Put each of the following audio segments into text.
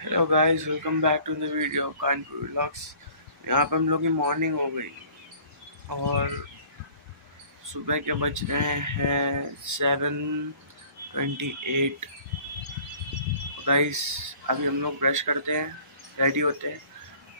Hello guys welcome back to the video Kanpur vlogs यहाँ पे हम लोग की मॉर्निंग हो गई। और सुबह के बज रहे हैं सेवन ट्वेंटी एट गाइस अभी हम लोग ब्रश करते हैं रेडी होते हैं,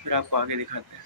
फिर आपको आगे दिखाते हैं।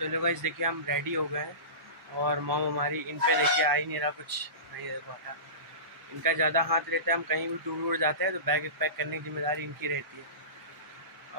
चलो गाइस देखिए हम रेडी हो गए हैं। और मॉम हमारी इन पे देखिए आ ही नहीं रहा कुछ। नहीं देखो इनका ज़्यादा हाथ रहता है, हम कहीं भी टूर वूर जाते हैं तो बैग पैक करने की ज़िम्मेदारी इनकी रहती है।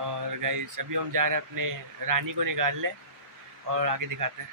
और गई सभी हम जा रहे हैं अपने रानी को निकाल लें और आगे दिखाते हैं।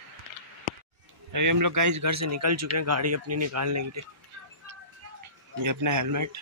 अभी हम लोग गाइस घर से निकल चुके हैं, गाड़ी अपनी निकालने के लिए। ये अपना हेलमेट।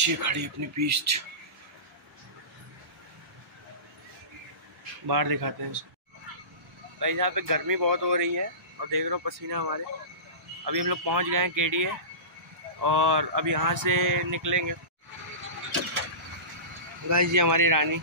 ये खड़ी अपनी पीस्ट बाहर दिखाते हैं उसको। भाई यहाँ पे गर्मी बहुत हो रही है और देख रहे हो पसीना हमारे। अभी हम लोग पहुँच गए हैं के डी ए और अब यहाँ से निकलेंगे। भाई जी हमारी रानी।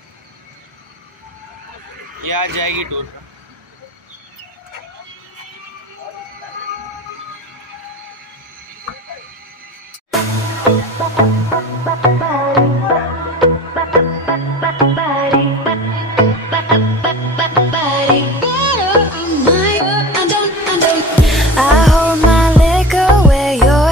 ये आ जाएगी टूर पर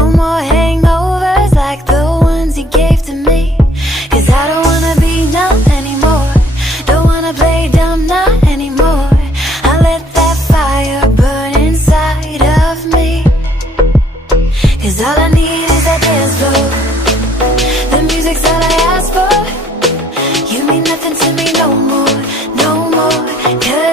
no more.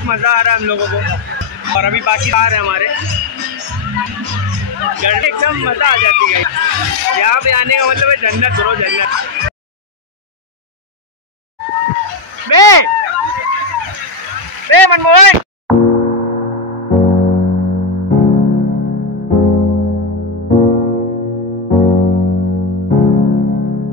बहुत मज़ा आ रहा है हम लोगों को। और अभी बाकी आ रहे हैं हमारे। गर्मी एकदम मज़ा आ जाती है। यहाँ पे आने का मतलब है जन्नत रो जन्नत। मनमोहन!